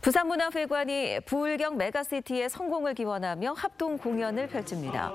부산문화회관이 부울경 메가시티의 성공을 기원하며 합동 공연을 펼칩니다.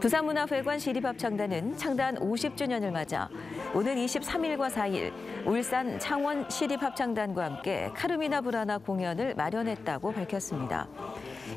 부산문화회관 시립합창단은 창단 50주년을 맞아 오는 23일과 4일 울산 창원 시립합창단과 함께 카르미나 브라나 공연을 마련했다고 밝혔습니다.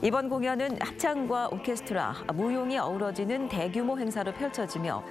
이번 공연은 합창과 오케스트라, 무용이 어우러지는 대규모 행사로 펼쳐지며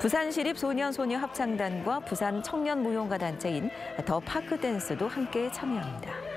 부산시립 소년소녀 합창단과 부산 청년무용가 단체인 더 파크댄스도 함께 참여합니다.